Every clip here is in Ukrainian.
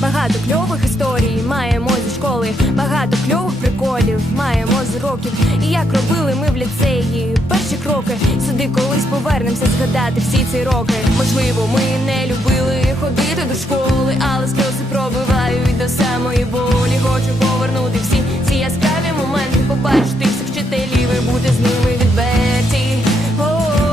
багато кльових історій. Маємо зі школи багато кльових приколів. Маємо з років. І як робили ми в ліцеї перші кроки. Сюди колись повернемося згадати всі ці роки. Можливо, ми не любили ходити до школи, але сльози пробивають до самої болі.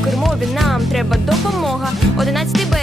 На нам треба допомога. 11 Б.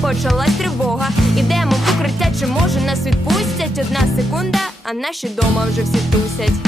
Почалась тривога. Ідемо в укриття, чи може нас відпустять? Одна секунда, а наші дома вже всі тусять.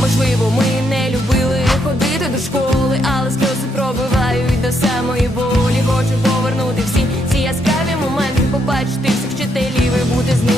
Можливо, ми не любили ходити до школи, але сльози пробивають до самої болі. Хочу повернути всі ці яскраві моменти, побачити всіх вчителів і бути з ними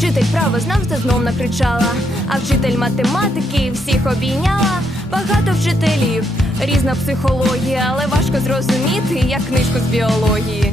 Вчитель правознавства знов накричала, а вчитель математики всіх обійняла. Багато вчителів, різна психологія, але важко зрозуміти, як книжку з біології.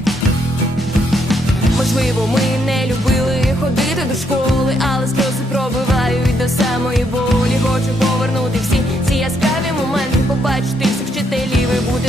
Можливо, ми не любили ходити до школи, але сльози пробивають до самої болі. Хочу повернути всі ці яскраві моменти, побачити всіх вчителів і бути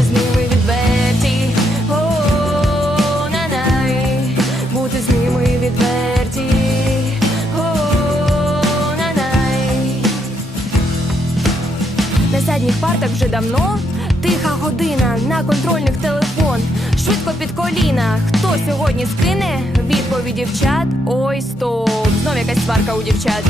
задніх партах вже давно тиха година на контрольних телефон. Швидко під коліна. Хто сьогодні скине відповіді в чат? Ой, стоп, знов якась сварка у дівчат.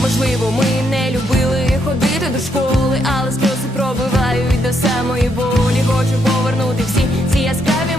Можливо, ми не любили ходити до школи, але сльози пробивають до самої болі. Хочу повернути всі ці яскраві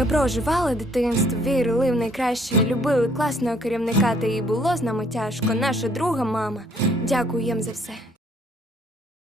Ми проживали дитинство, вірили в найкраще, любили класного керівника, та їй було з нами тяжко. Наша друга мама. Дякуємо за все.